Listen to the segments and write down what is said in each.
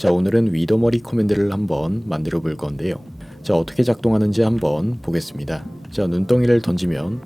자 오늘은 위더머리 커맨드를 한번 만들어 볼 건데요. 자 어떻게 작동하는지 한번 보겠습니다. 자 눈덩이를 던지면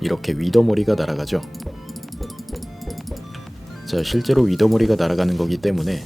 이렇게 위더머리가 날아가죠. 자 실제로 위더머리가 날아가는 거기 때문에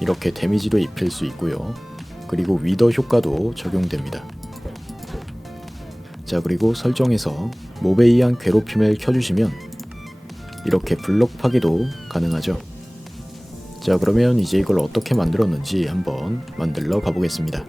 이렇게 데미지도 입힐 수 있고요. 그리고 위더 효과도 적용됩니다. 자 그리고 설정에서 의한 괴롭힘을 켜주시면 이렇게 블록 파괴도 가능하죠. 자 그러면 이제 이걸 어떻게 만들었는지 한번 만들러 가보겠습니다.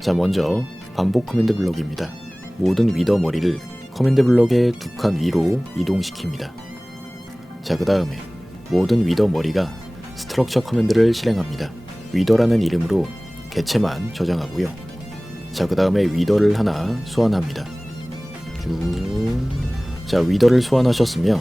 자 먼저 반복 커맨드 블록입니다. 모든 위더 머리를 커맨드 블록의 두 칸 위로 이동시킵니다. 자 그 다음에 모든 위더 머리가 스트럭처 커맨드를 실행합니다. 위더라는 이름으로 개체만 저장하고요. 자, 그 다음에 위더를 하나 소환합니다. 쭉. 자, 위더를 소환하셨으면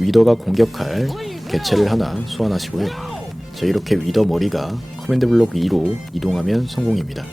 위더가 공격할 개체를 하나 소환하시고요. 자, 이렇게 위더 머리가 커맨드 블록 위로 이동하면 성공입니다.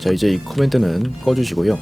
자, 이제 이 커맨드는 꺼주시고요.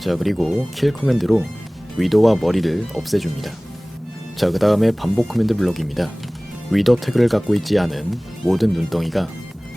자, 그리고 킬 커맨드로 위더와 머리를 없애줍니다. 자, 그 다음에 반복 커맨드 블록입니다. 위더 태그를 갖고 있지 않은 모든 눈덩이가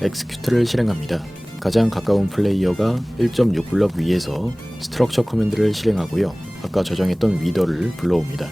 엑스큐트를 실행합니다. 가장 가까운 플레이어가 1.6 블럭 위에서 스트럭처 커맨드를 실행하고요. 아까 저장했던 위더를 불러옵니다.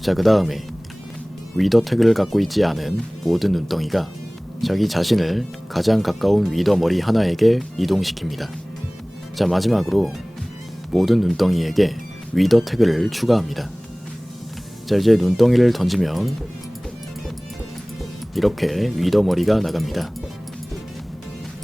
자, 그 다음에 위더 태그를 갖고 있지 않은 모든 눈덩이가 자기 자신을 가장 가까운 위더 머리 하나에게 이동시킵니다. 자, 마지막으로 모든 눈덩이에게 위더 태그를 추가합니다. 자, 이제 눈덩이를 던지면 이렇게 위더 머리가 나갑니다.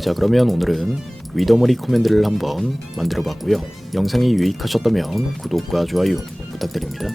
자 그러면 오늘은 위더머리 코맨드를 한번 만들어 봤고요. 영상이 유익하셨다면 구독과 좋아요 부탁드립니다.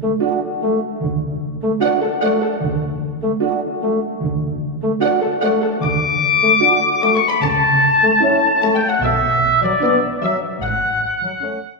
Thank you.